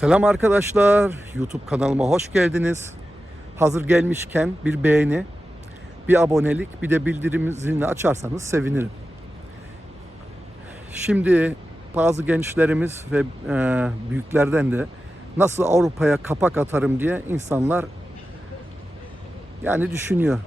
Selam arkadaşlar. YouTube kanalıma hoş geldiniz. Hazır gelmişken bir beğeni, bir abonelik, bir de bildirim zilini açarsanız sevinirim. Şimdi bazı gençlerimiz ve e, büyüklerden de nasıl Avrupa'ya kapak atarım diye insanlar yani düşünüyor.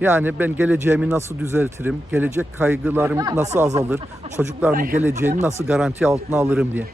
Yani ben geleceğimi nasıl düzeltirim, gelecek kaygılarım nasıl azalır, çocuklarımın geleceğini nasıl garanti altına alırım diye.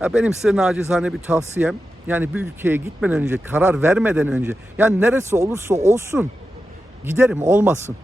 Ya benim size nacizane bir tavsiyem yani bir ülkeye gitmeden önce, karar vermeden önce yani neresi olursa olsun giderim olmasın.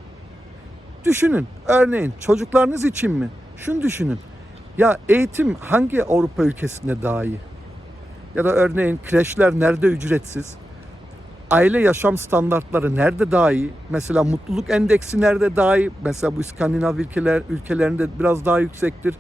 Düşünün örneğin çocuklarınız için mi? Şunu düşünün. Ya eğitim hangi Avrupa ülkesinde daha iyi? Ya da örneğin kreşler nerede ücretsiz? Aile yaşam standartları nerede daha iyi? Mesela mutluluk endeksi nerede daha iyi? Mesela bu İskandinav ülkeler ülkelerinde biraz daha yüksektir.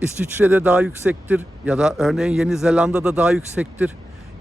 İsviçre'de daha yüksektir ya da örneğin Yeni Zelanda'da daha yüksektir.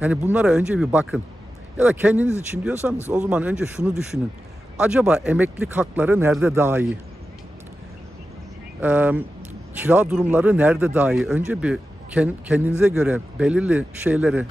Yani bunlara önce bir bakın. Ya da kendiniz için diyorsanız o zaman önce şunu düşünün. Acaba emeklilik hakları nerede daha iyi? Ee, kira durumları nerede daha iyi? Önce bir ken- kendinize göre belirli şeyleri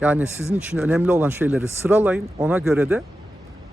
yani sizin için önemli olan şeyleri sıralayın. Ona göre de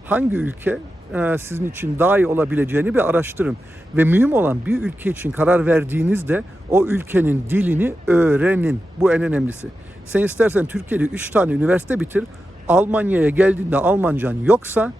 hangi ülke e, sizin için daha iyi olabileceğini bir araştırın. Ve mühim olan bir ülke için karar verdiğinizde o ülkenin dilini öğrenin. Bu en önemlisi. Sen istersen Türkiye'de 3 tane üniversite bitir. Almanya'ya geldiğinde Almancan yoksa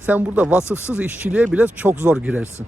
sen burada vasıfsız işçiliğe bile çok zor girersin.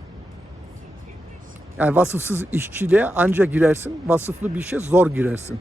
Yani vasıfsız işçiliğe anca girersin, vasıflı bir işe zor girersin.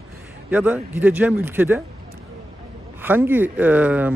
Ya da gideceğim ülkede hangi e,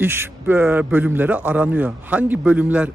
iş e, bölümleri aranıyor? Hangi bölümler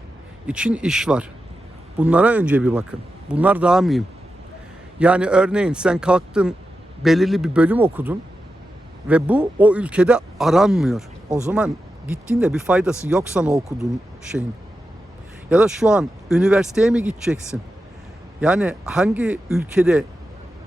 için iş var? Bunlara önce bir bakın. Bunlar daha mühim. Yani örneğin sen kalktın belirli bir bölüm okudun ve bu o ülkede aranmıyor. O zaman gittiğinde bir faydası yok sana okuduğun şeyin. Ya da şu an üniversiteye mi gideceksin? Yani hangi ülkede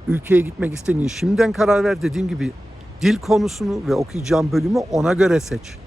ülkeye gitmek istediğini şimdiden karar ver dediğim gibi dil konusunu ve okuyacağın bölümü ona göre seç.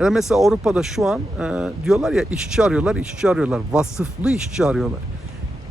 Ya da mesela Avrupa'da şu an e, diyorlar ya işçi arıyorlar, işçi arıyorlar. Vasıflı işçi arıyorlar.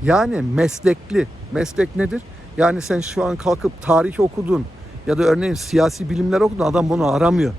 Yani meslekli. Meslek nedir? Yani sen şu an kalkıp tarih okudun ya da örneğin siyasi bilimler okudun adam bunu aramıyor.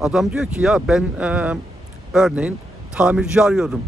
Adam diyor ki ya ben e, örneğin tamirci arıyorum.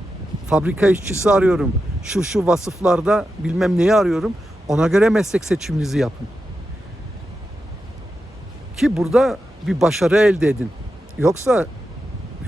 Fabrika işçisi arıyorum. Şu şu vasıflarda bilmem neyi arıyorum. Ona göre meslek seçiminizi yapın. Ki burada bir başarı elde edin. Yoksa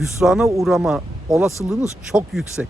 hüsrana uğrama olasılığınız çok yüksek.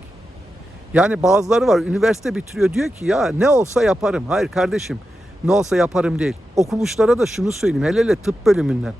Yani bazıları var üniversite bitiriyor diyor ki ya ne olsa yaparım. Hayır kardeşim ne olsa yaparım değil. Okumuşlara da şunu söyleyeyim hele hele tıp bölümünden.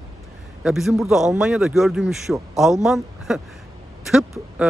Ya bizim burada Almanya'da gördüğümüz şu. Alman tıp e,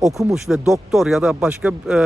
okumuş ve doktor ya da başka e,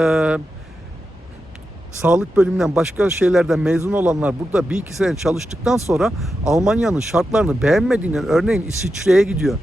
sağlık bölümünden başka şeylerden mezun olanlar burada bir iki sene çalıştıktan sonra Almanya'nın şartlarını beğenmediğinden örneğin İsviçre'ye gidiyor.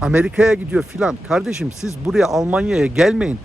Amerika'ya gidiyor filan. Kardeşim siz buraya Almanya'ya gelmeyin.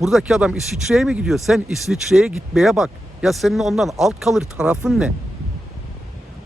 Buradaki adam İsviçre'ye mi gidiyor? Sen İsviçre'ye gitmeye bak. Ya senin ondan alt kalır tarafın ne?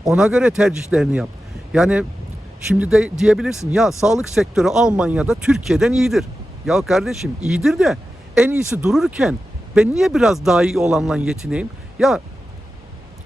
Ona göre tercihlerini yap. Yani şimdi de diyebilirsin ya sağlık sektörü Almanya'da Türkiye'den iyidir. Ya kardeşim iyidir de en iyisi dururken ben niye biraz daha iyi olanla yetineyim? Ya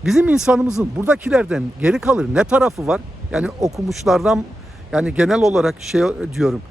bizim insanımızın buradakilerden geri kalır ne tarafı var? Yani okumuşlardan yani genel olarak şey diyorum.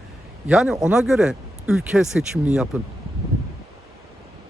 Yani ona göre ülke seçimini yapın.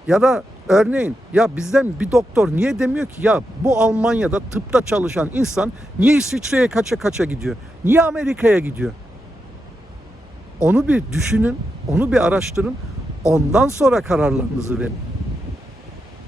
Ya da örneğin ya bizden bir doktor niye demiyor ki ya bu Almanya'da tıpta çalışan insan niye İsviçre'ye kaça kaça gidiyor? Niye Amerika'ya gidiyor? Onu bir düşünün, onu bir araştırın. Ondan sonra kararlarınızı verin.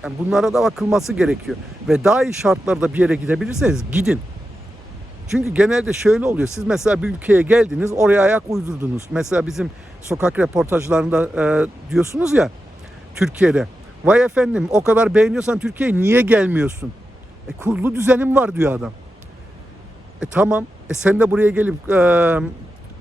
Yani bunlara da bakılması gerekiyor. Ve daha iyi şartlarda bir yere gidebilirseniz gidin. Çünkü genelde şöyle oluyor. Siz mesela bir ülkeye geldiniz, oraya ayak uydurdunuz. Mesela bizim sokak reportajlarında e, diyorsunuz ya Türkiye'de. Vay efendim o kadar beğeniyorsan Türkiye'ye niye gelmiyorsun? E, kurulu düzenim var diyor adam. E tamam. E sen de buraya gelip e,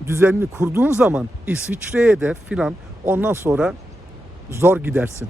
düzenini kurduğun zaman İsviçre'ye de filan ondan sonra zor gidersin.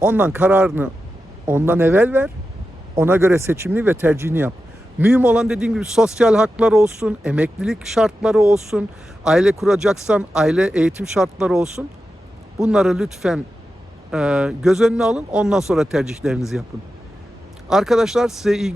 Ondan kararını ondan evvel ver. Ona göre seçimini ve tercihini yap. Mühim olan dediğim gibi sosyal haklar olsun, emeklilik şartları olsun, aile kuracaksan aile eğitim şartları olsun. Bunları lütfen e, göz önüne alın. Ondan sonra tercihlerinizi yapın. Arkadaşlar size iyi gün